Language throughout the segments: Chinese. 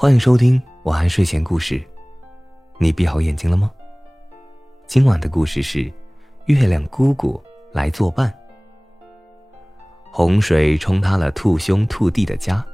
欢迎收听晚安睡前故事。你闭好眼睛了吗？今晚的故事是月亮姑姑来作伴。洪水冲塌了兔兄兔弟的家，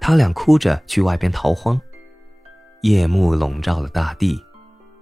他俩哭着去外边逃荒。夜幕笼罩了大地、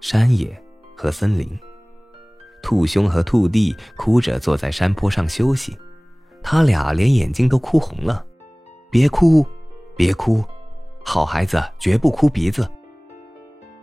山野和森林。兔兄和兔弟哭着坐在山坡上休息，他俩连眼睛都哭红了。别哭，别哭，好孩子绝不哭鼻子。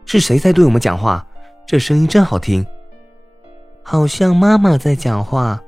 是谁在对我们讲话？这声音真好听，好像妈妈在讲话。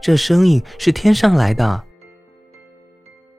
这声音是天上来的。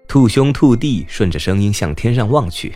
兔兄兔弟顺着声音向天上望去，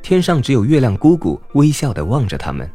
天上只有月亮姑姑微笑的望着他们。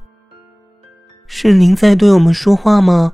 是您在对我们说话吗？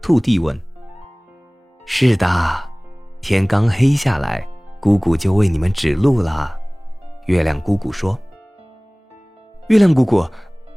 兔弟问。是的，天刚黑下来，姑姑就为你们指路了。月亮姑姑说。月亮姑姑，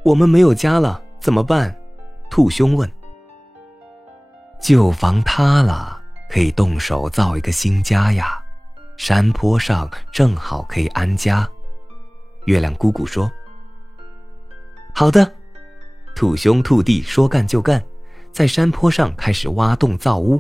我们没有家了，怎么办？兔兄问。旧房塌了，可以动手造一个新家呀。山坡上正好可以安家。月亮姑姑说。好的。兔兄兔弟说干就干，在山坡上开始挖洞造屋。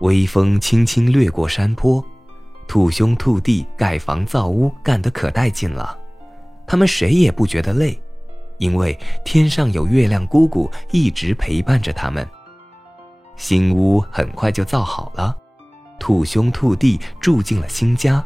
微风轻轻掠过山坡，兔兄兔弟盖房造屋干得可带劲了。他们谁也不觉得累，因为天上有月亮姑姑一直陪伴着他们。新屋很快就造好了，兔兄兔弟住进了新家。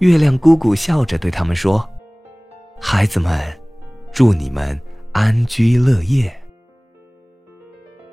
月亮姑姑笑着对他们说：“孩子们，祝你们。”安居乐业。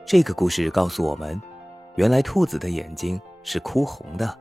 这个故事告诉我们，原来兔子的眼睛是哭红的。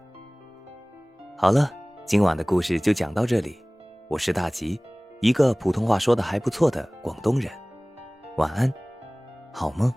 好了，今晚的故事就讲到这里。我是大吉，一个普通话说的还不错的广东人。晚安，好梦。